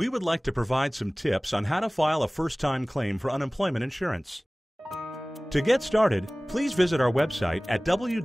we would like to provide some tips on how to file a first time claim for unemployment insurance. To get started, please visit our website at www.azui.com.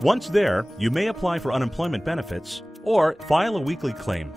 Once there, you may apply for unemployment benefits or file a weekly claim.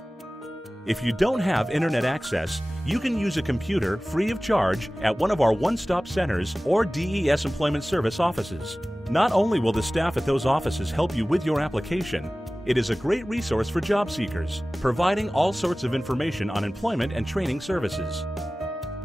If you don't have internet access, you can use a computer free of charge at one of our one stop centers or DES Employment Service offices. Not only will the staff at those offices help you with your application, it is a great resource for job seekers, providing all sorts of information on employment and training services.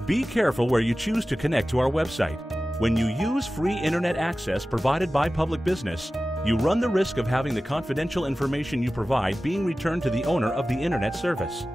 Be careful where you choose to connect to our website. When you use free internet access provided by public business, you run the risk of having the confidential information you provide being returned to the owner of the internet service.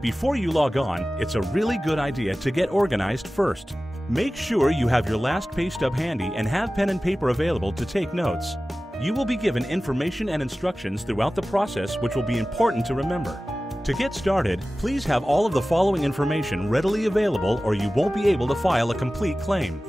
Before you log on, it's a really good idea to get organized first. Make sure you have your last pay stub handy and have pen and paper available to take notes. You will be given information and instructions throughout the process which will be important to remember. To get started, please have all of the following information readily available or you won't be able to file a complete claim.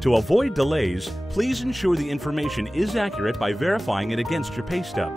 To avoid delays, please ensure the information is accurate by verifying it against your pay stub.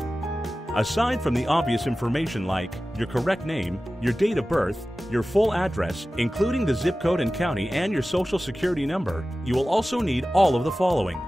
Aside from the obvious information like your correct name, your date of birth, your full address, including the zip code and county and your social security number, you will also need all of the following.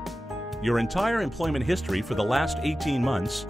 Your entire employment history for the last 18 months,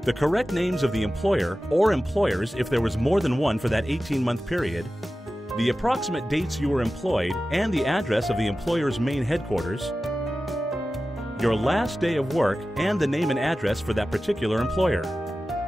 the correct names of the employer or employers if there was more than one for that 18 month period, the approximate dates you were employed and the address of the employer's main headquarters, your last day of work and the name and address for that particular employer.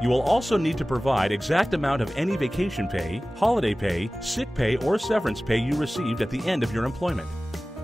You will also need to provide exact amount of any vacation pay, holiday pay, sick pay, or severance pay you received at the end of your employment.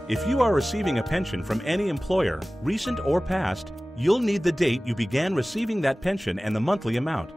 If you are receiving a pension from any employer, recent or past, you'll need the date you began receiving that pension and the monthly amount.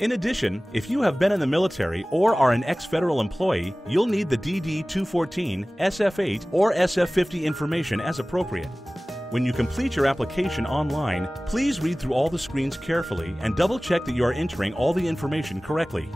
In addition, if you have been in the military or are an ex-federal employee, you'll need the DD-214, SF-8, or SF-50 information as appropriate. When you complete your application online, please read through all the screens carefully and double check that you are entering all the information correctly.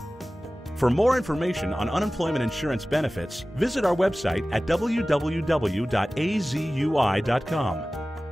For more information on unemployment insurance benefits, visit our website at www.azui.com.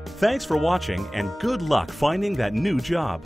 Thanks for watching and good luck finding that new job.